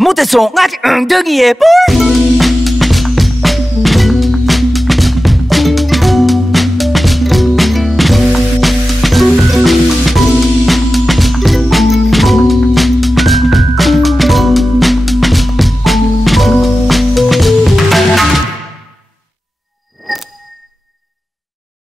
못해 송아지 엉덩이에 볼.